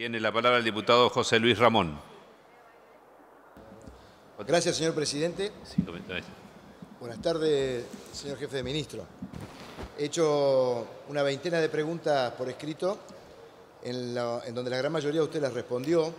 Tiene la palabra el diputado José Luis Ramón. Gracias, señor presidente. Buenas tardes, señor jefe de ministro. He hecho una veintena de preguntas por escrito, en, la- en donde la gran mayoría de usted las respondió,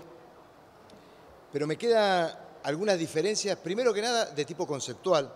pero me quedan algunas diferencias, primero que nada, de tipo conceptual,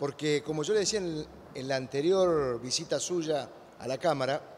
porque como yo le decía en, en la anterior visita suya a la Cámara,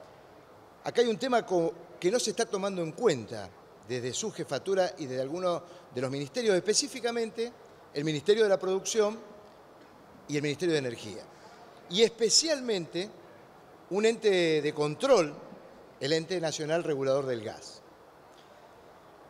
acá hay un tema que no se está tomando en cuenta desde su jefatura y desde algunos de los ministerios, específicamente el Ministerio de la Producción y el Ministerio de Energía. Y especialmente un ente de control, el Ente Nacional Regulador del Gas.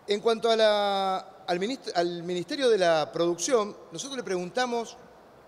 En cuanto al, al Ministerio de la Producción, nosotros le preguntamos,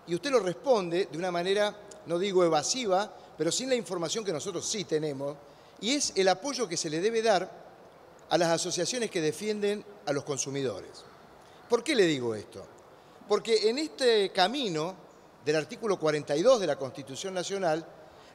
y usted lo responde de una manera, no digo evasiva, pero sin la información que nosotros sí tenemos, y es el apoyo que se le debe dar a las asociaciones que defienden a los consumidores. ¿Por qué le digo esto? Porque en este camino del artículo 42 de la Constitución Nacional,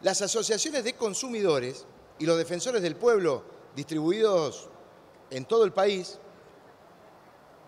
las asociaciones de consumidores y los defensores del pueblo distribuidos en todo el país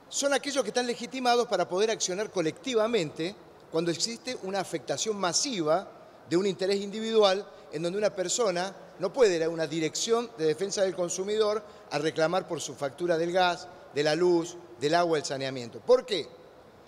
son aquellos que están legitimados para poder accionar colectivamente cuando existe una afectación masiva de un interés individual en donde una persona no puede ir a una dirección de defensa del consumidor a reclamar por su factura del gas, de la luz, del agua, el saneamiento. ¿Por qué?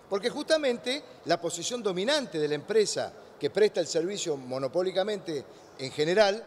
Porque justamente la posición dominante de la empresa que presta el servicio monopólicamente en general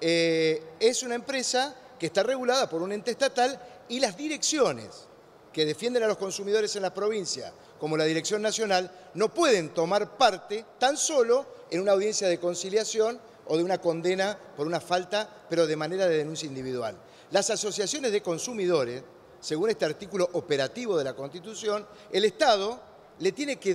eh, es una empresa que está regulada por un ente estatal y las direcciones que defienden a los consumidores en la provincia, como la Dirección Nacional, no pueden tomar parte tan solo en una audiencia de conciliación o de una condena por una falta, pero de manera de denuncia individual. Las asociaciones de consumidores, según este artículo operativo de la Constitución, el Estado le tiene que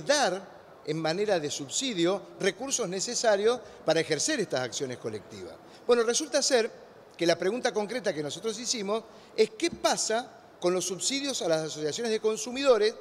dar en manera de subsidio recursos necesarios para ejercer estas acciones colectivas. Bueno, resulta ser que la pregunta concreta que nosotros hicimos es qué pasa con los subsidios a las asociaciones de consumidores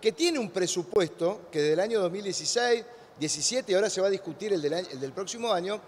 que tiene un presupuesto que desde el año 2016, 17 y ahora se va a discutir el del, el del próximo año,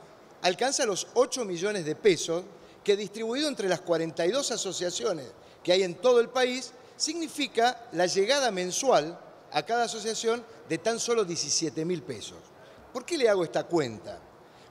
alcanza los 8 millones de pesos que distribuido entre las 42 asociaciones que hay en todo el país significa la llegada mensual a cada asociación de tan solo 17 mil pesos. ¿Por qué le hago esta cuenta?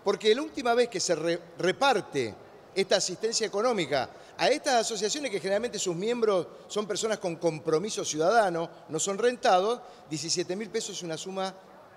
Porque la última vez que se re- reparte esta asistencia económica a estas asociaciones que generalmente sus miembros son personas con compromiso ciudadano, no son rentados, 17 mil pesos es una suma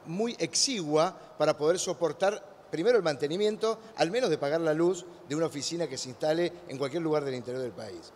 muy exigua para poder soportar primero el mantenimiento, al menos de pagar la luz de una oficina que se instale en cualquier lugar del interior del país.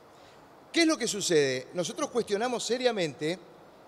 ¿Qué es lo que sucede? Nosotros cuestionamos seriamente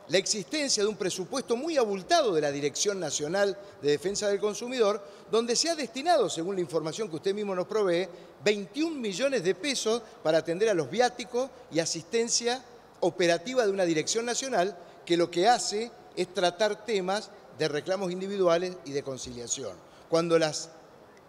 la existencia de un presupuesto muy abultado de la Dirección Nacional de Defensa del Consumidor, donde se ha destinado, según la información que usted mismo nos provee, 21 millones de pesos para atender a los viáticos y asistencia operativa de una Dirección Nacional que lo que hace es tratar temas de reclamos individuales y de conciliación. Cuando las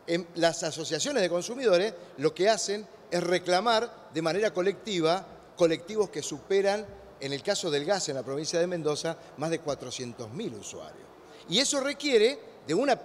em- las asociaciones de consumidores lo que hacen es reclamar de manera colectiva colectivos que superan, en el caso del gas en la provincia de Mendoza, más de 400.000 usuarios. Y eso requiere de una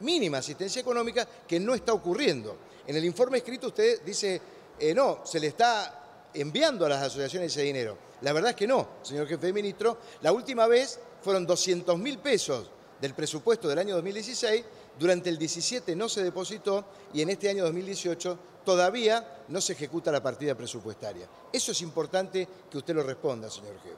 mínima asistencia económica que no está ocurriendo. En el informe escrito usted dice, eh, no, se le está enviando a las asociaciones ese dinero. La verdad es que no, señor jefe de ministro. La última vez fueron 200 mil pesos del presupuesto del año 2016, durante el 17 no se depositó y en este año 2018 todavía no se ejecuta la partida presupuestaria. Eso es importante que usted lo responda, señor jefe.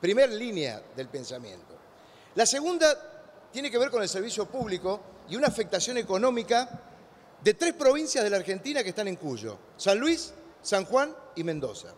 Primer línea del pensamiento. La segunda tiene que ver con el servicio público y una afectación económica de tres provincias de la Argentina que están en Cuyo, San Luis, San Juan y Mendoza.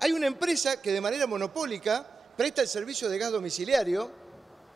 Hay una empresa que de manera monopólica presta el servicio de gas domiciliario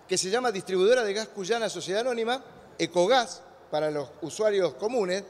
que se llama Distribuidora de Gas Cuyana Sociedad Anónima, Ecogas, para los usuarios comunes,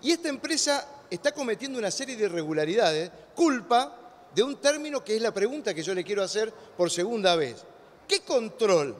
y esta empresa está cometiendo una serie de irregularidades, culpa de un término que es la pregunta que yo le quiero hacer por segunda vez. ¿Qué control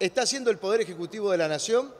está haciendo el Poder Ejecutivo de la Nación,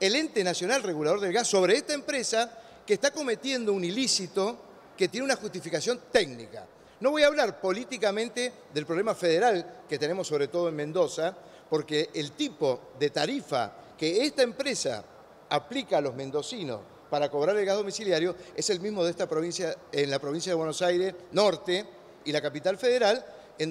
el ente nacional regulador del gas, sobre esta empresa que está cometiendo un ilícito que tiene una justificación técnica? No voy a hablar políticamente del problema federal que tenemos sobre todo en Mendoza, porque el tipo de tarifa que esta empresa aplica a los mendocinos para cobrar el gas domiciliario es el mismo de esta provincia, en la provincia de Buenos Aires Norte y la capital federal, en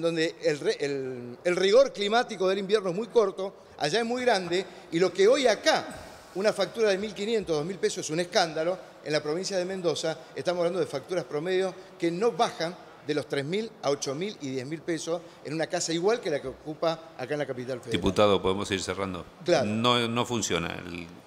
donde el, el rigor climático del invierno es muy corto, allá es muy grande, y lo que hoy acá una factura de 1.500, 2.000 pesos es un escándalo, en la provincia de Mendoza estamos hablando de facturas promedio que no bajan de los 3.000 a 8.000 y 10.000 pesos en una casa igual que la que ocupa acá en la capital federal. Diputado, podemos ir cerrando. Claro. No, no funciona,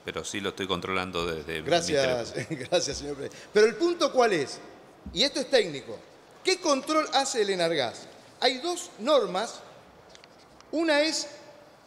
pero sí lo estoy controlando desde. Gracias, gracias, señor presidente. Pero el punto cuál es, y esto es técnico, ¿qué control hace el Enargas? Hay dos normas, una es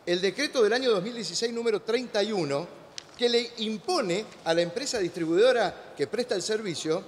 el decreto del año 2016 número 31, que le impone a la empresa distribuidora que presta el servicio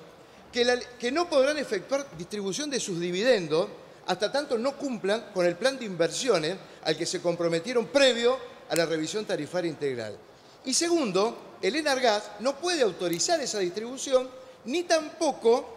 que, no podrán efectuar distribución de sus dividendos hasta tanto no cumplan con el plan de inversiones al que se comprometieron previo a la revisión tarifaria integral. Y segundo, el Enargas no puede autorizar esa distribución ni tampoco,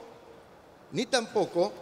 ni tampoco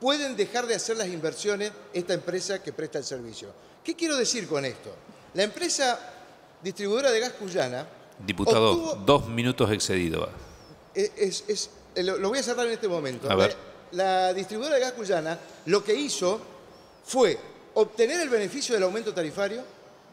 pueden dejar de hacer las inversiones esta empresa que presta el servicio. ¿Qué quiero decir con esto? La empresa distribuidora de gas Cuyana Diputado, dos minutos excedido. Es, lo, voy a cerrar en este momento. La, distribuidora de gas Cuyana lo que hizo fue obtener el beneficio del aumento tarifario,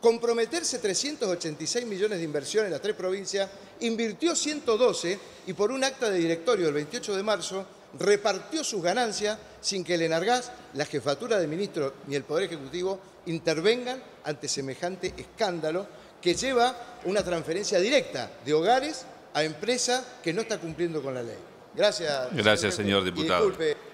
comprometerse 386 millones de inversión en las tres provincias, invirtió 112 y por un acta de directorio el 28 de marzo repartió sus ganancias sin que el Enargas, la jefatura de ministro ni el Poder Ejecutivo intervengan ante semejante escándalo que lleva una transferencia directa de hogares a empresa que no está cumpliendo con la ley. Gracias. Gracias, señor, diputado.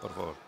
Por favor.